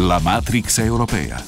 La Matrix europea.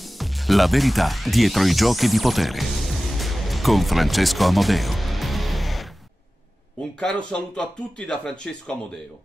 La verità dietro i giochi di potere. Con Francesco Amodeo. Un caro saluto a tutti da Francesco Amodeo.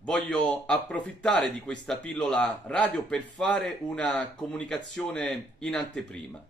Voglio approfittare di questa pillola radio per fare una comunicazione in anteprima.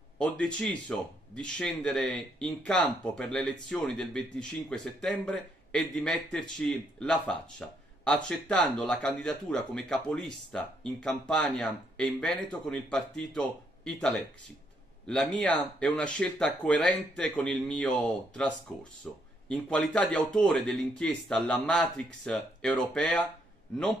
Ho deciso di scendere in campo per le elezioni del 25 settembre e di metterci la faccia accettando la candidatura come capolista in Campania e in Veneto con il partito Italexit. La mia è una scelta coerente con il mio trascorso. In qualità di autore dell'inchiesta La Matrix europea, non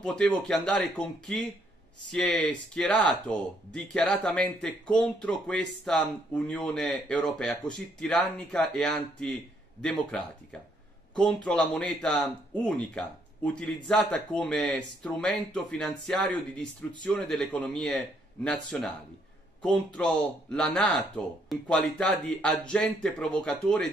potevo che andare con chi si è schierato dichiaratamente contro questa Unione Europea così tirannica e antidemocratica, contro la moneta unica utilizzata come strumento finanziario di distruzione delle economie nazionali, contro la Nato in qualità di agente provocatore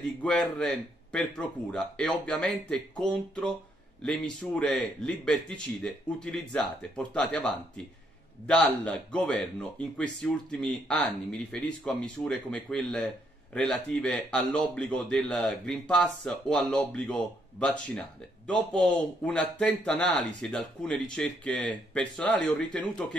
di guerre per procura e ovviamente contro le misure liberticide utilizzate, portate avanti dal governo in questi ultimi anni. Mi riferisco a misure come quelle relative all'obbligo del Green Pass o all'obbligo vaccinale. Dopo un'attenta analisi ed alcune ricerche personali ho ritenuto che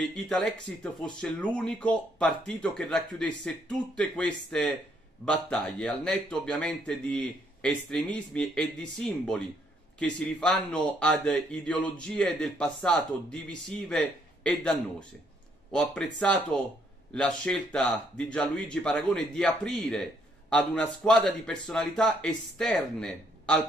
Italexit fosse l'unico partito che racchiudesse tutte queste battaglie, al netto ovviamente di estremismi e di simboli che si rifanno ad ideologie del passato divisive e dannose. Ho apprezzato la scelta di Gianluigi Paragone di aprire ad una squadra di personalità esterne al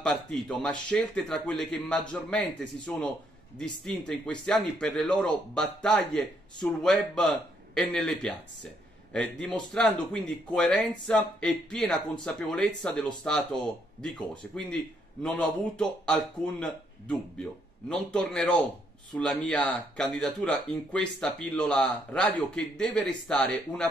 partito, ma scelte tra quelle che maggiormente si sono distinte in questi anni per le loro battaglie sul web e nelle piazze, eh, dimostrando quindi coerenza e piena consapevolezza dello stato di cose. Quindi non ho avuto alcun dubbio. Non tornerò sulla mia candidatura in questa pillola radio che deve restare una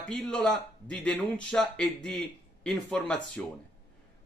pillola di denuncia e di informazione.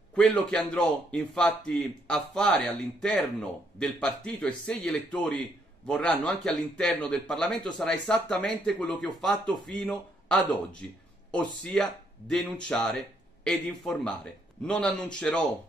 Quello che andrò infatti a fare all'interno del partito e se gli elettori vorranno anche all'interno del Parlamento sarà esattamente quello che ho fatto fino ad oggi, ossia denunciare ed informare. Non annuncerò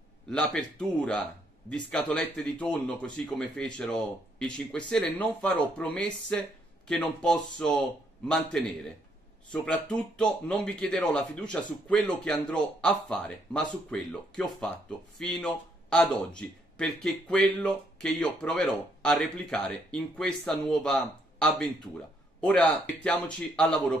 l'apertura di scatolette di tonno così come fecero i 5 Stelle, non farò promesse che non posso mantenere. Soprattutto non vi chiederò la fiducia su quello che andrò a fare, ma su quello che ho fatto fino ad oggi, perché quello che io proverò a replicare in questa nuova avventura. Ora mettiamoci al lavoro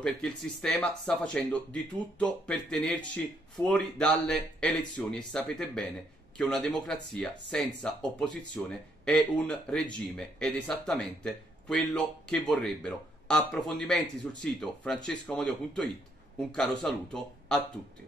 perché il sistema sta facendo di tutto per tenerci fuori dalle elezioni e sapete bene che una democrazia senza opposizione è un regime ed esattamente quello che vorrebbero approfondimenti sul sito francescoamodeo.it. Un caro saluto a tutti.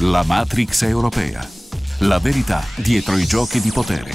La Matrix europea. La verità dietro i giochi di potere.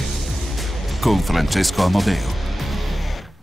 Con Francesco Amodeo.